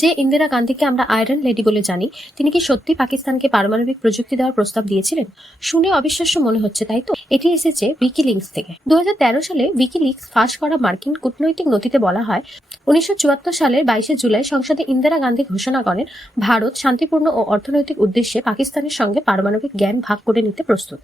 যে ইন্দিরা গান্ধীকে আমরা আয়রন লেডি বলে জানি, তিনি কি সত্যি পাকিস্তানকে পারমাণবিক প্রযুক্তি দেওয়ার প্রস্তাব দিয়েছিলেন? শুনে অবিশ্বাস্য মনে হচ্ছে, তাই তো? এটি এসেছে উইকিলিংস থেকে। দুহাজার তেরো সালে উইকিলিক্স ফাঁস করা মার্কিন কূটনৈতিক নথিতে বলা হয়, উনিশশো সালের বাইশে জুলাই সংসদে ইন্দিরা গান্ধী ঘোষণা করেন, ভারত শান্তিপূর্ণ ও অর্থনৈতিক উদ্দেশ্যে পাকিস্তানের সঙ্গে পারমাণবিক জ্ঞান ভাগ করে নিতে প্রস্তুত।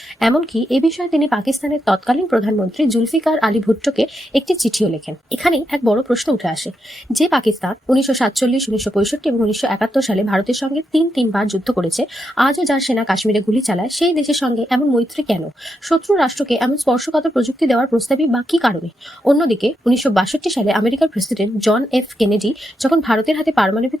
এমনকি এ বিষয়ে তিনি পাকিস্তানের তৎকালীন প্রধানমন্ত্রী জুলফিকার আলী ভুট্টোকে একটি চিঠিও লেখেন। এখানেই এক বড় প্রশ্ন উঠে আসে, যে পাকিস্তান উনিশশো সাতচল্লিশ সাতচল্লিশ উনিশশো পঁয়ষট্টি এবং উনিশশো একাত্তর সালে ভারতের সঙ্গে তিন তিনবার যুদ্ধ করেছে। আজও যার সেনা কাশ্মীরে গুলি চালায়, সেই দেশের সঙ্গে এমন মৈত্রী কেন? শত্রু রাষ্ট্রকে এমন স্পর্শকাতর প্রযুক্তি দেওয়ার প্রস্তাবই বা কি কারণে? অন্যদিকে, উনিশশো বাষট্টি সালে আমেরিকার প্রেসিডেন্ট জন এফ কেনেডি যখন ভারতের হাতে পারমাণবিক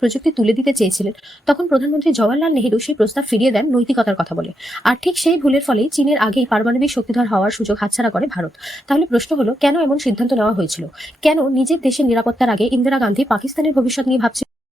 প্রযুক্তি তুলে দিতে চেয়েছিলেন, তখন প্রধানমন্ত্রী জওয়াহরলাল নেহেরু সেই প্রস্তাব ফিরিয়ে দেন নৈতিকতার কথা বলে। আর ঠিক সেই ভুলের ফলেই চীনের আগেই পারমাণবিক শক্তিধর হওয়ার সুযোগ হাতছাড়া করে ভারত। তাহলে প্রশ্ন হলো, কেন এমন সিদ্ধান্ত নেওয়া হয়েছিল? কেন নিজের দেশের নিরাপত্তার আগে ইন্দিরা গান্ধী পাকিস্তানের ভবিষ্যৎ নিয়ে ভাবছিলেন?